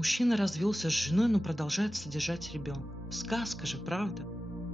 Мужчина развелся с женой, но продолжает содержать ребенка. Сказка же, правда?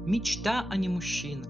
Мечта, а не мужчина.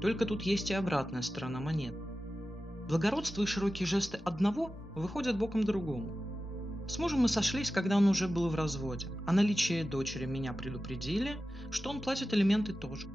Только тут есть и обратная сторона монет. Благородство и широкие жесты одного выходят боком другому. С мужем мы сошлись, когда он уже был в разводе. О наличии дочери меня предупредили, что он платит элементы тоже.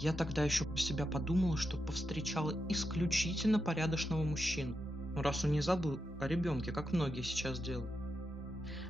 Я тогда еще про себя подумала, что повстречала исключительно порядочного мужчину. Ну, раз он не забыл о ребенке, как многие сейчас делают.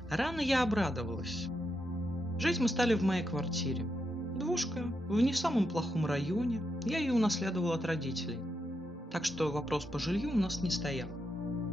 Рано я обрадовалась. Жить мы стали в моей квартире. Двушка, в не самом плохом районе. Я ее унаследовала от родителей. Так что вопрос по жилью у нас не стоял.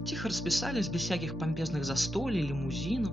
Тихо расписались, без всяких помпезных застолий, лимузинов.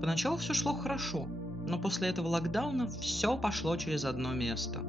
Поначалу все шло хорошо, но после этого локдауна все пошло через одно место.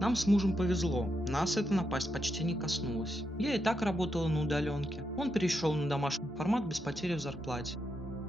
Нам с мужем повезло, нас эта напасть почти не коснулась. Я и так работала на удаленке. Он перешел на домашний формат без потери в зарплате.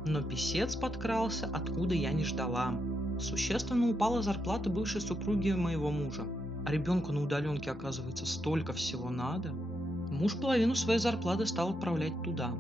Но писец подкрался, откуда я не ждала. Существенно упала зарплата бывшей супруги моего мужа. А ребенку на удаленке, оказывается, столько всего надо. Муж половину своей зарплаты стал отправлять туда.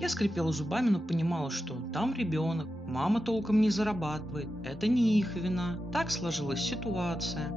Я скрипела зубами, но понимала, что там ребенок, мама толком не зарабатывает, это не их вина, так сложилась ситуация.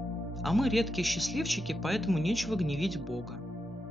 А мы редкие счастливчики, поэтому нечего гневить Бога.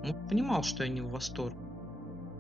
Муж понимал, что я не в восторге.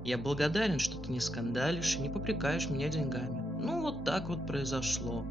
Я благодарен, что ты не скандалишь и не попрекаешь меня деньгами. Ну, вот так вот произошло.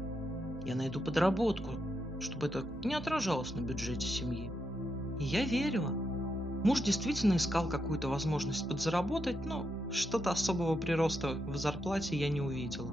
Я найду подработку, чтобы это не отражалось на бюджете семьи. И я верила. Муж действительно искал какую-то возможность подзаработать, но что-то особого прироста в зарплате я не увидела.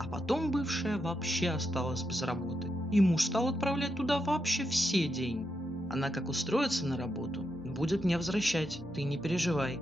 А потом бывшая вообще осталась без работы. И муж стал отправлять туда вообще все деньги. Она как устроится на работу, будет мне возвращать, ты не переживай.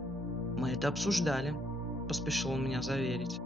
Мы это обсуждали, поспешил он меня заверить.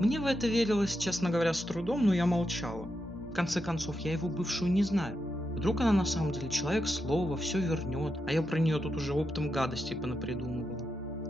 Мне в это верилось, честно говоря, с трудом, но я молчала. В конце концов, я его бывшую не знаю. Вдруг она на самом деле человек слова, все вернет, а я про нее тут уже оптом гадости понапридумывала.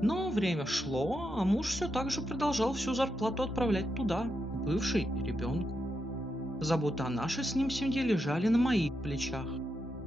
Но время шло, а муж все так же продолжал всю зарплату отправлять туда, бывший и ребенку. Забота о нашей с ним семье лежали на моих плечах.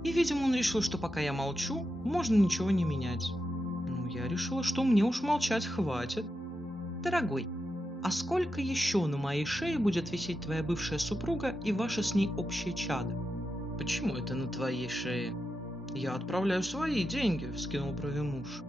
И, видимо, он решил, что пока я молчу, можно ничего не менять. Я решила, что мне уж молчать хватит. Дорогой, а сколько еще на моей шее будет висеть твоя бывшая супруга и ваше с ней общее чадо? Почему это на твоей шее? Я отправляю свои деньги, вскинул брови муж.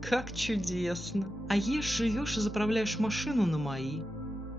Как чудесно. А ешь, живешь и заправляешь машину на мои.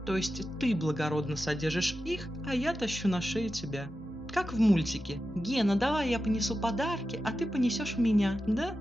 То есть ты благородно содержишь их, а я тащу на шее тебя. Как в мультике. Гена, давай я понесу подарки, а ты понесешь меня, да?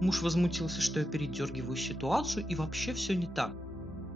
Муж возмутился, что я передергиваю ситуацию и вообще все не так.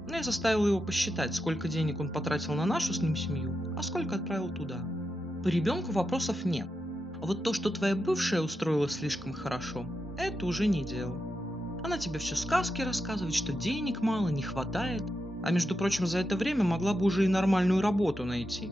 Но я заставил его посчитать, сколько денег он потратил на нашу с ним семью, а сколько отправил туда. По ребенку вопросов нет. А вот то, что твоя бывшая устроила слишком хорошо, это уже не дело. Она тебе все сказки рассказывает, что денег мало, не хватает. А между прочим, за это время могла бы уже и нормальную работу найти.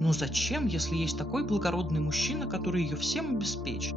Но зачем, если есть такой благородный мужчина, который ее всем обеспечит?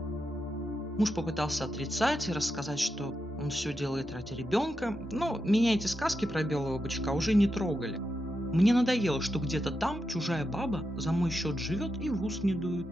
Муж попытался отрицать и рассказать, что он все делает ради ребенка, но меня эти сказки про белого бычка уже не трогали. Мне надоело, что где-то там чужая баба за мой счет живет и в ус не дует.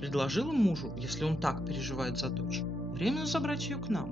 Предложила мужу, если он так переживает за дочь, временно забрать ее к нам.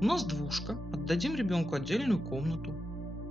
У нас двушка, отдадим ребенку отдельную комнату.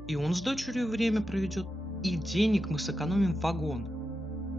И он с дочерью время проведет, и денег мы сэкономим вагон.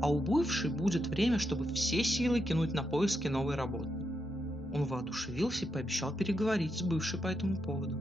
А у бывшей будет время, чтобы все силы кинуть на поиски новой работы. Он воодушевился и пообещал переговорить с бывшей по этому поводу.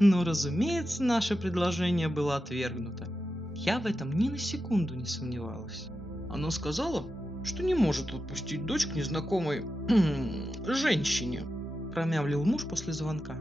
Но, разумеется, наше предложение было отвергнуто. Я в этом ни на секунду не сомневалась. Она сказала, что не может отпустить дочь к незнакомой женщине, промямлил муж после звонка.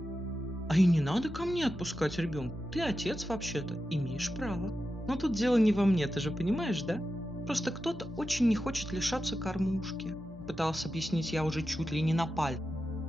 А и не надо ко мне отпускать ребенка. Ты отец вообще-то, имеешь право. Но тут дело не во мне, ты же понимаешь, да? Просто кто-то очень не хочет лишаться кормушки. Пытался объяснить я уже чуть ли не на паль.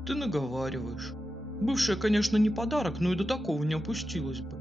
Ты наговариваешь. Бывшая, конечно, не подарок, но и до такого не опустилась бы.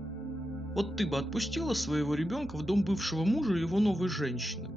Вот ты бы отпустила своего ребенка в дом бывшего мужа и его новой женщины?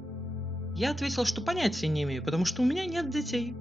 Я ответил, что понятия не имею, потому что у меня нет детей.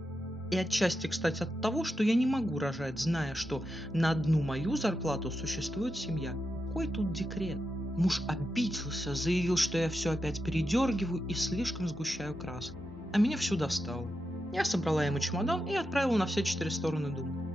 И отчасти, кстати, от того, что я не могу рожать, зная, что на одну мою зарплату существует семья. Какой тут декрет? Муж обиделся, заявил, что я все опять передергиваю и слишком сгущаю краску. А меня всю достало. Я собрала ему чемодан и отправила на все четыре стороны дома.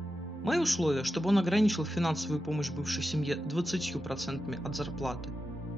Мои условия, чтобы он ограничил финансовую помощь бывшей семье 20% от зарплаты,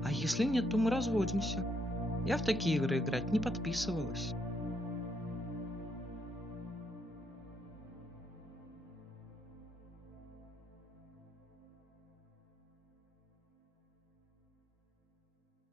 А если нет, то мы разводимся. Я в такие игры играть не подписывалась.